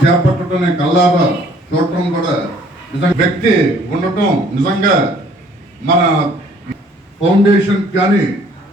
చేపట్టడం కల్లారా చూడటం కూడా నిజంగా వ్యక్తి ఉండటం నిజంగా మన ఫౌండేషన్ కానీ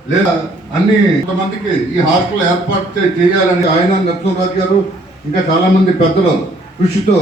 లేదా అన్ని కొంతమందికి ఈ హాస్టల్ ఏర్పాటు చే- చేయాలని ఆయన నరసింహరాజు గారు ఇంకా చాలా మంది పెద్దలు కృషితో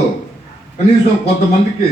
కనీసం కొంతమందికి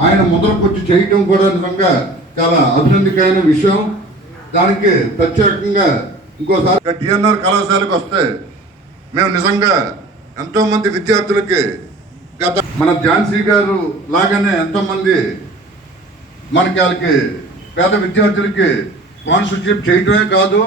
ఆయన మొదలుకొచ్చి చేయటం కూడా నిజంగా చాలా అభినందికైన విషయం. దానికి ప్రత్యేకంగా ఇంకోసారి డిఎన్ఆర్ కళాశాలకు వస్తే మేము నిజంగా ఎంతో మంది విద్యార్థులకి గత మన ఝాన్సీ గారు లాగానే ఎంతో మంది మనకి వాళ్ళకి పేద విద్యార్థులకి స్పాన్సర్షిప్ చేయటమే కాదు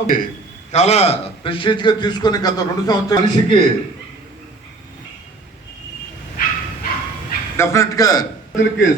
చాలా ప్రెస్టేజ్గా గత రెండు సంవత్సరాల మనిషికి డెఫినెట్గా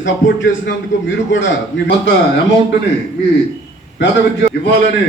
సపోర్ట్ చేసినందుకు మీరు కూడా మీ మొత్త అమౌంట్ని మీ పేద విద్య ఇవ్వాలని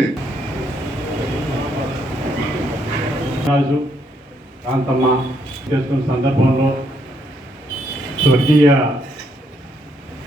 రాజు కాంతమ్మ చేసుకున్న సందర్భంలో స్వర్గీయ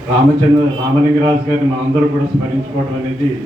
రామచంద్ర రామలింగరాజు గారిని మనందరూ కూడా స్మరించుకోవడం అనేది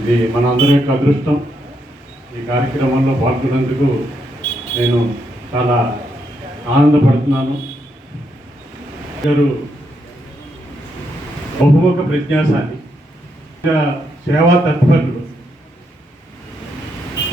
ఇది మనందరి యొక్క అదృష్టం. ఈ కార్యక్రమంలో పాల్గొన్నందుకు నేను చాలా ఆనందపడుతున్నాను. గారు బహుముఖ ప్రజ్ఞాశాలి. సేవా తత్పరులు.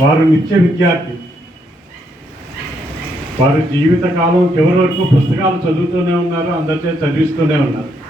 వారు నిత్య విద్యార్థి. వారు జీవిత కాలం చివరి వరకు పుస్తకాలు చదువుతూనే ఉన్నారు అందరిచే చదివిస్తూనే ఉన్నారు.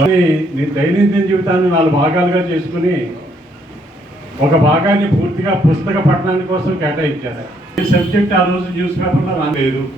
మరి నేను దైనందిన జీవితాన్ని నాలుగు భాగాలుగా చేసుకుని ఒక భాగాన్ని పూర్తిగా పుస్తక పఠనాన్ని కోసం కేటాయించారు. ఈ సబ్జెక్ట్ ఆ రోజు న్యూస్ పేపర్లో రాలేదు.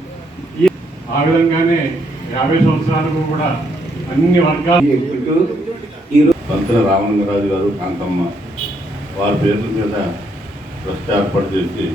ఈ- ఆ విధంగానే యాభై సంవత్సరాలకు కూడా అన్ని వర్గాలు పంతుల రామలింగరాజు గారు కాంతమ్మ వారి పేర్ల మీద ట్రస్ట్ ఏర్పాటు చేసి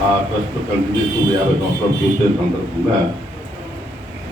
ఆ ట్రస్ట్ కంటిన్యూస్ యాభై సంవత్సరాలు పూర్తయిన సందర్భంగా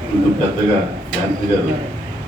కొంచెం పెద్దగా ఝాన్సీ గారు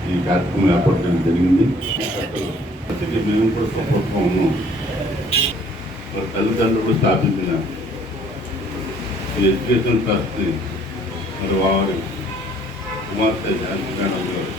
ఈ కార్యక్రమం ఏర్పాటు జరిగింది. పెద్దలు ప్రతికి మేము కూడా సపోర్ట్గా ఉన్నాం. తల్లిదండ్రులు స్థాపించిన ఈ ఎడ్యుకేషన్ ట్రస్ట్ని మరి వారి కుమార్తె ఝాన్సీ మేడం గారు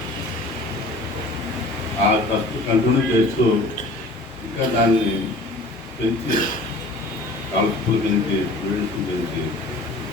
ఆ ట్రస్ట్ కంటిన్యూ చేస్తూ ఇంకా దాన్ని పెంచి స్కాలర్షిప్లు గురించి స్టూడెంట్స్ గురించి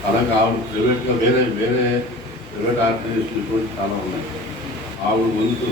అలాగే ఆవిడ ప్రైవేట్గా వేరే వేరే ప్రైవేట్ ఆర్గనైజేషన్ కూడా చాలా ఉన్నాయి. ఆవిడ ముందు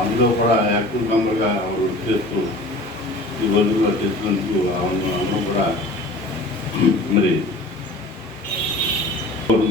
అందులో కూడా యాక్టివ్ మెంబర్గా ఆవిడ వర్క్ చేస్తూ ఈ రోజుల్లో చేసినందుకు ఆవిడ అమ్మ కూడా మరి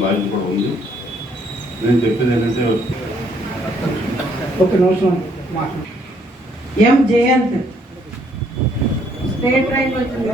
బాధ్యత కూడా ఉంది. నేను చెప్పేది ఏంటంటే ఒక నిమిషం. ఎం జయంత్? స్టేట్ ర్యాంక్ వచ్చింది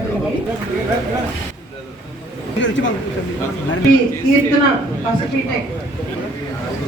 Keerthana first BTech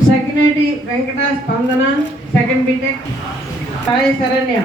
second Venkata Spandana second BTech Sai Saranya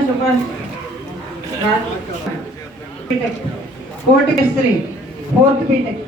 Subhash BTech Koti Kesari fourth BTech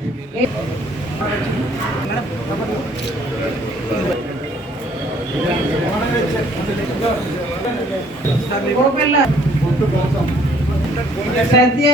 గోపిల్ల సద్య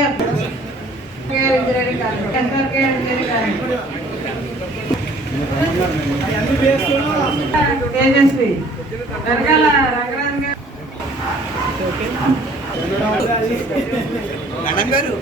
engineering college engineering college Tejaswi వెనకాల గారు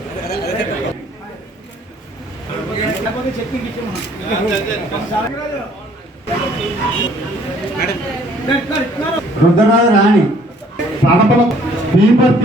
రుద్రరాజు రాణి.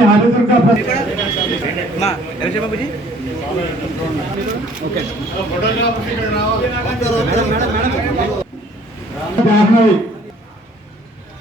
హరిదుర్గ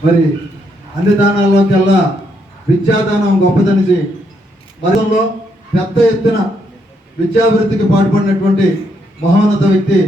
మరి అన్ని దానాల్లోకెల్లా విద్యాదానం గొప్పదనిసి మతంలో పెద్ద ఎత్తున విద్యాభివృద్ధికి పాటుపడినటువంటి మహోన్నత వ్యక్తి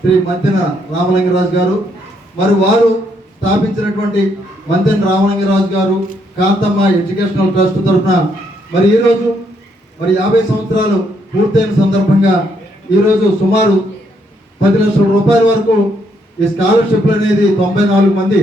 శ్రీ మంతెన రామలింగరాజు గారు. మరి వారు స్థాపించినటువంటి మంతెన రామలింగరాజు గారు కాంతమ్మ ఎడ్యుకేషనల్ ట్రస్ట్ తరఫున మరి ఈరోజు మరి యాభై సంవత్సరాలు పూర్తయిన సందర్భంగా ఈరోజు సుమారు పది లక్షల రూపాయల వరకు ఈ స్కాలర్షిప్లు అనేది తొంభై నాలుగు మంది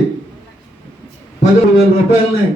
పది వేల రూపాయలని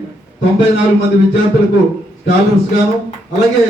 తొంభై నాలుగు మంది విద్యార్థులకు స్కాలర్స్ గాను అలాగే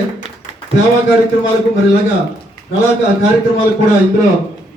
సేవా కార్యక్రమాలకు మరి ఇలాగా కళా కార్యక్రమాలకు కూడా ఇందులో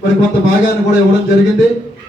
మరి కొంత భాగాన్ని కూడా ఇవ్వడం జరిగింది.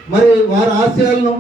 మరి వారి ఆశయాలను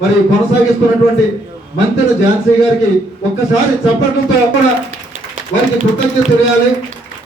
మరి కొనసాగిస్తున్నటువంటి మంత్రులు ఝాన్సీ గారికి ఒక్కసారి చప్పట్లతో కూడా వారికి కృతజ్ఞత తెలియాలి.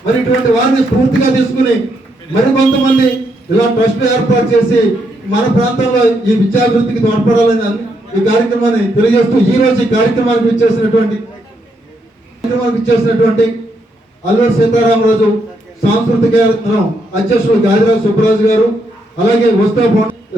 మరి ఇటువంటి వారిని స్ఫూర్తిగా తీసుకుని మరి కొంతమంది ఇలా ట్రస్ట్ ఏర్పాటు చేసి మన ప్రాంతంలో ఈ విద్యాభివృద్ధికి తోడ్పడాలని ఈ కార్యక్రమాన్ని తెలియజేస్తూ ఈ రోజు ఈ కార్యక్రమానికి ఇచ్చేసినటువంటి కార్యక్రమానికి ఇచ్చేసినటువంటి అల్లూరి సీతారామరాజు సాంస్కృతిక కేంద్రం అధ్యక్షులు గాదిరాజు సుబ్బరాజు గారు అలాగే వస్తే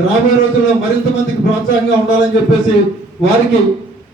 రాబోయే రోజుల్లో మరింత మందికి ప్రోత్సాహంగా ఉండాలని చెప్పేసి వారికి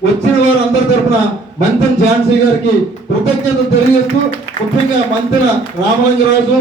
వచ్చిన వారు అందరి తరఫున మంత్రి ఝాన్సీ గారికి కృతజ్ఞతలు తెలియజేస్తూ ముఖ్యంగా మంతెన రామలింగరాజు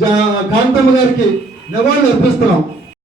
జా- కాంతమ్మ గారికి నివాళులు అర్పిస్తున్నాం.